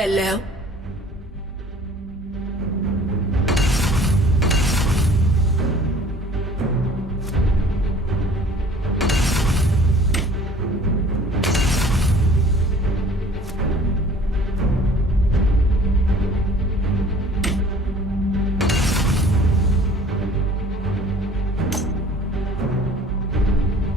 ตาคุณแบนแล้ว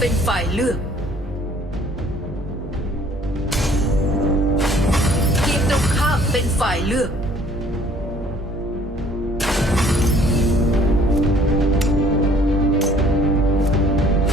เป็นฝ่ายเลือกทีมตรงข้ามเป็นฝ่ายเลือก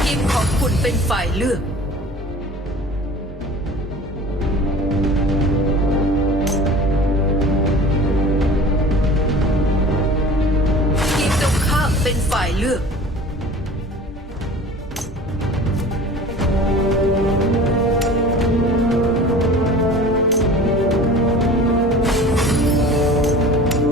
ทีมของคุณเป็นฝ่ายเลือก ทีมตรงข้ามเป็นฝ่ายเลือก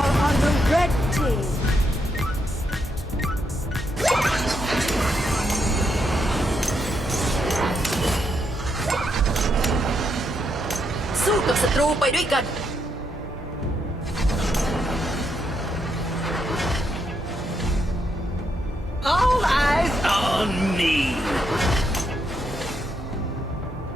are on the red team. สู้กับศัตรูไปด้วยกัน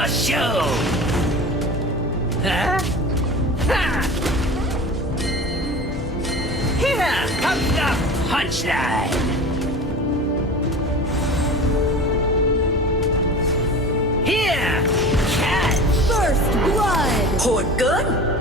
Let's give him a show. Huh? Ha! Here comes the punchline. Here, catch. First blood. โห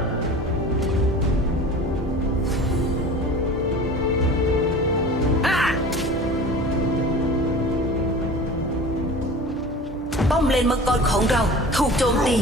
ป้อมเลนมังกรของเราถูกโจมตี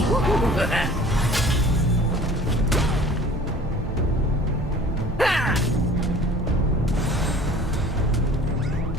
Ha!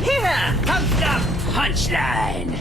Here comes the punchline.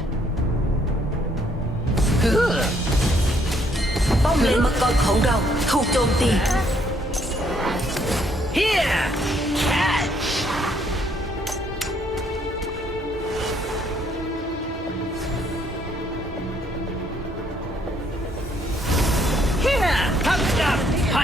ป้อมเลนมังกรของเราถูกโจมตี Here,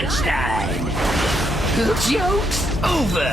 punchline. Joke's over.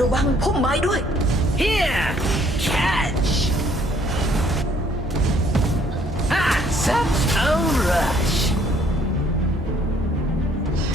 ระวังพุ่มไม้ด้วย Here, catch. Ah, such a rush.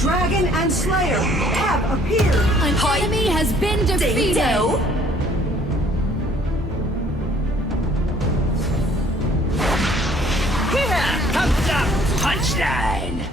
Dragon and Slayer have appeared. An enemy has been เจ๋งแจ๋ว defeated. punchline!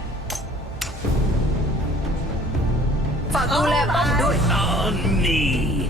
Fagula oh, Bandui! On me!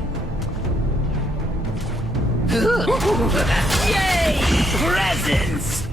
Yay! Presents!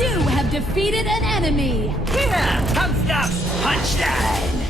You have defeated an enemy! Here comes the punchline!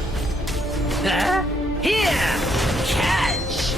Huh? Here! Catch!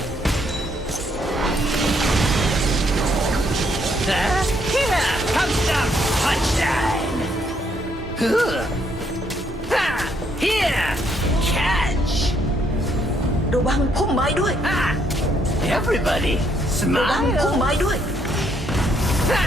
Huh? Here comes the punchline! Catch! ระวังพุ่มไม้ด้วย Ha! Everybody, ระวังพุ่ม smile! ไม้ด้วย Ha!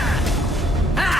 Ha!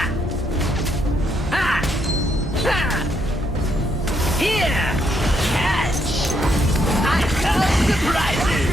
Ha! Ha! Here! Catch! I love surprises!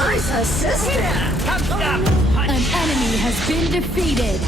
Nice assist. Here! Come stop! An Punch! enemy has been defeated.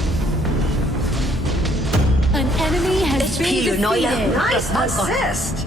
An enemy has HP been defeated. Neuer. Nice oh, assist.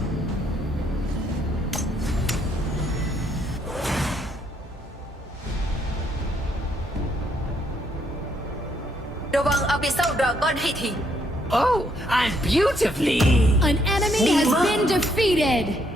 Oh, I'm beautifully. An enemy has been defeated.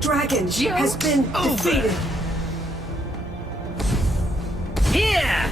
Dragon Joke has been over. defeated. Here,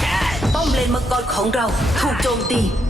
cat. Bom lên mất con khổng rau, không trôn tìm.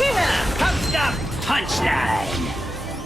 Here! Come stop! Punchline!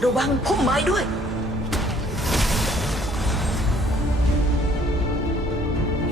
ระวังพุ่มไม้ด้วย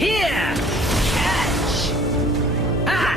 Here! Catch! Ah!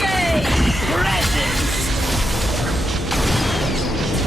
Yay! Presents!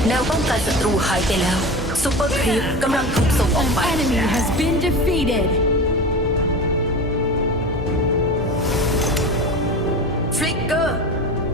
แนวป้องกันศัตรูหายไปแล้วซูเปอร์ครีปกำลังถูกส่งออก An ไป enemy has been defeated.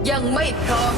ยังไม่พร้อม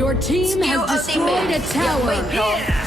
Your team Skill has destroyed a ultimate. tower. Yeah, wait. Here!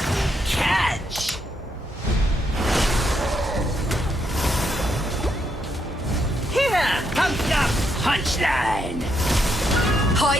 Catch! Here! Come stop! Punchline! ถอย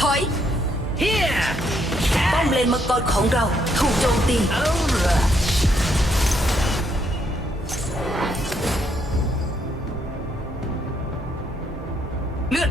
ถอย Here! ป้อม Catch! เลนมังกรของเราถูกโจมตี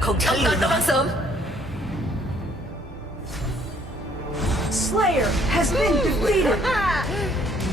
ของฉันเหลือน้อยกำลังเสริม Slayer has been defeated.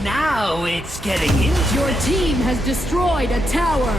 Now it's getting into Your team has destroyed a tower.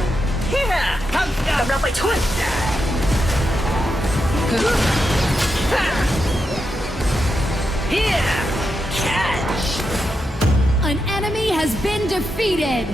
Here! Come stop! กำลังไปช่วย Here! Catch! An enemy has been defeated.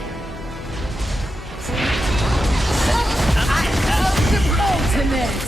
Ultimate.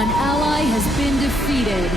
An ally has been defeated.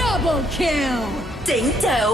Double kill. เจ๋งแจ๋ว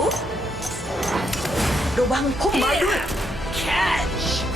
ระวังพุ่มไม้ด้วย Here! Catch!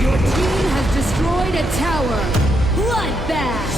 Your team has destroyed a tower. Bloodbath!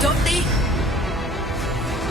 Don't they?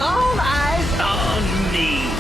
All eyes on me.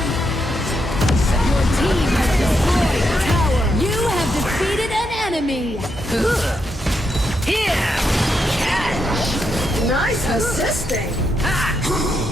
Your team has destroyed a tower. You have defeated an enemy. Here, catch. Nice assisting.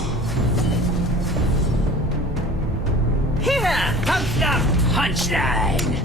punchline!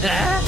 Huh?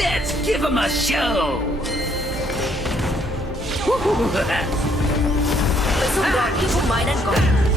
Let's give him a show!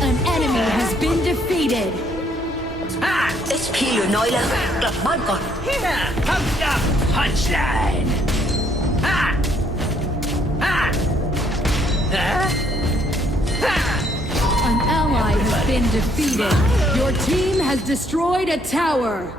An enemy has been defeated! HP Loyola, Club Marcon. Here comes the punchline! Ha! Ha! Huh? Ha! An ally has been defeated. Your team has destroyed a tower.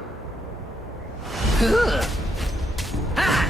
Ah!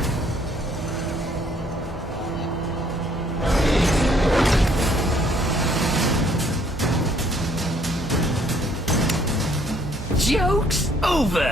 Joke's over!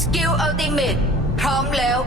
สกิลอัลติเมทพร้อมแล้ว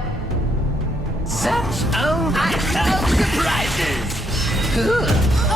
Such oh I love surprises!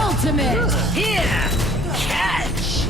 ultimate! Here! Catch!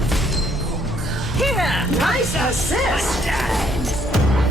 Here! Nice assist!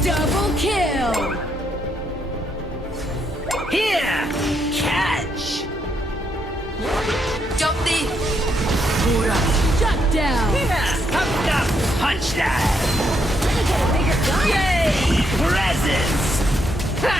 Double kill! Here! Catch! Dump the... Mura. Shut down! Here! Come up! Punch that! Yay! Presence! Ha!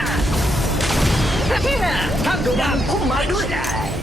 Here! Come up! Punch that!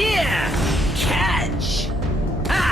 Here, catch. Ha!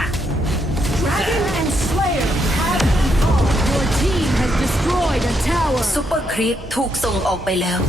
Dragon and Slayer have evolved. Your team has destroyed a tower. ซูเปอร์ครีปถูกส่งออกไปแล้ว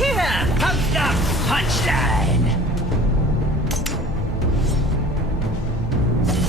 Here comes the punchline.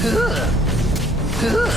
Huh. Huh.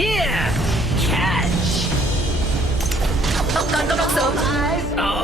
Here, catch ต้องการกำลังเสริม on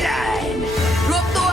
punchline. รวบตัว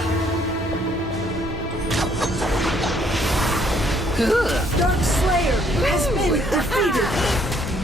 Huh. Dark Slayer has been defeated.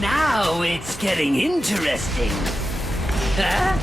Now it's getting interesting. Huh?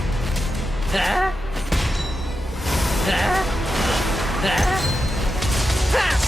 Huh? Huh? Huh?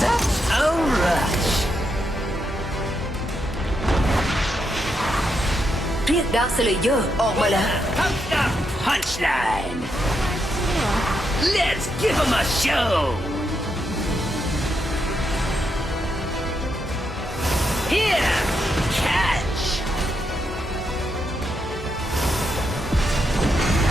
Such a rush. เรียกดาร์คสเลเยอร์ออกมาแล้ว Comes the punchline. Let's give him a show. Here, catch.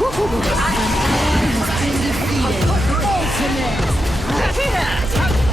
Ultimate.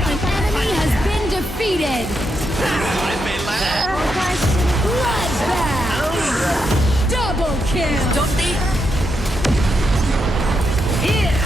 An enemy has been defeated.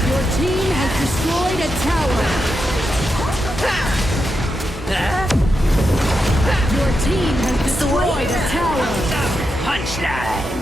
Your team has destroyed a tower. Your team has destroyed a tower. Punchline.